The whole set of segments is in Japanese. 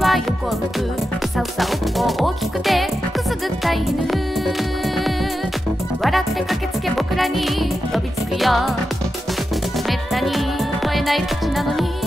は横を向く。さうさおっぽ大きくてくすぐったい犬。笑って駆けつけ僕らに飛びつくよ。めったに吠えない口なのに。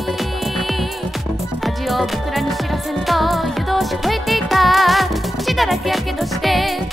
恥を僕らに知らせんと湯通し吠えていた。血だらけやけどして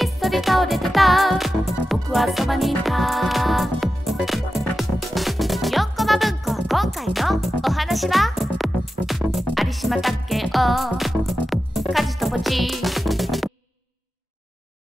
ひっそり倒れてた。僕はそばにいた。4コマ文庫今回のお話は？島竹をカジと墓地